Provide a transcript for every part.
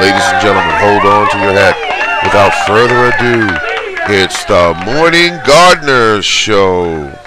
Ladies and gentlemen, hold on to your hat. Without further ado, it's the Morning Gardener Show.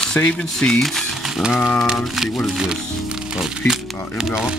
Saving seeds. Uh, let's see, what is this? Oh, piece uh, envelope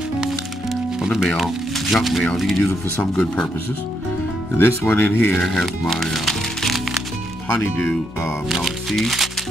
from the mail, junk mail. You can use it for some good purposes. And this one in here has my uh, honeydew uh, melon seeds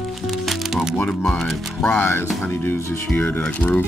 from one of my prize honeydews this year that I grew.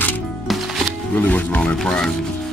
Really wasn't all that prize.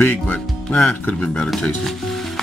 Big, but eh, could have been better tasting.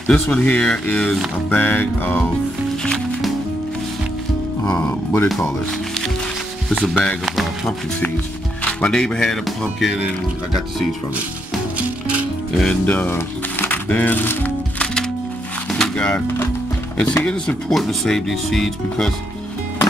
This one here is a bag of, um, what do they call this? This is a bag of uh, pumpkin seeds. My neighbor had a pumpkin and I got the seeds from it. And uh, then we got, and see it is important to save these seeds because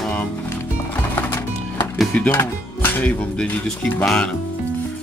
um, if you don't save them, then you just keep buying them.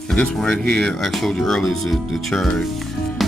And this one right here, I showed you earlier, is the, the cherry,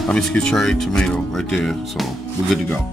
I mean, excuse cherry tomato right there. So we're good to go.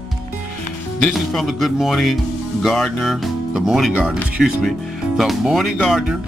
This is from the Good Morning Gardener, the Morning Gardener, excuse me, the Morning Gardener,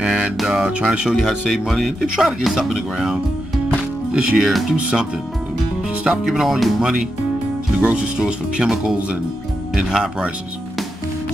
and uh, trying to show you how to save money and try to get something in the ground this year. Do something. Stop giving all your money to the grocery stores for chemicals and, and high prices.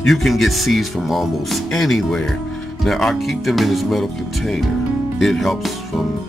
You can get seeds from almost anywhere. Now I keep them in this metal container. It helps from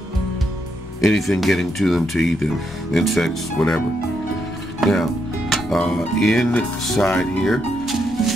anything getting to them to eat them, insects, whatever. Now, uh, inside here,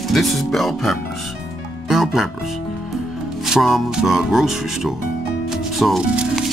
this is bell peppers. Bell peppers from the grocery store. So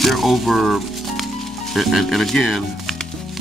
they're over, and, and, and again,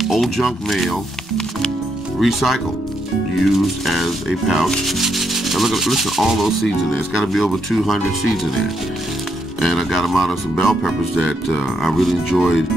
old junk mail, recycled, used as a pouch. Look at listen all those seeds in there. It's got to be over 200 seeds in there. And I got them out of some bell peppers that uh, I really enjoyed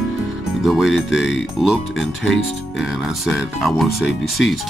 the way that they looked and taste. And I said, I want to save these seeds.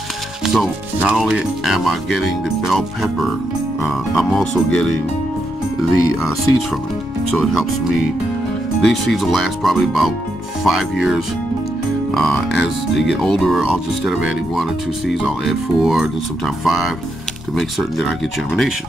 So not only am I getting the bell pepper, uh, I'm also getting the uh, seeds from it. So it helps me. These seeds will last probably about five years. Uh, as they get older, I'll just, instead of adding one or two seeds, I'll add four, then sometimes five to make certain that I get germination.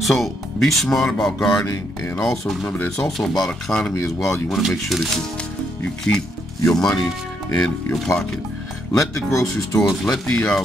So be smart about gardening and also remember that it's also about economy as well. You want to make sure that you, you keep your money in your pocket. Let the grocery stores, let the uh,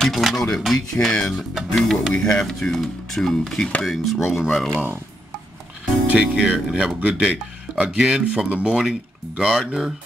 people know that we can do what we have to to keep things rolling right along. Take care and have a good day. Again, from the Morning Gardener,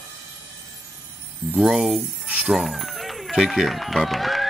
grow strong. Take care. Bye-bye.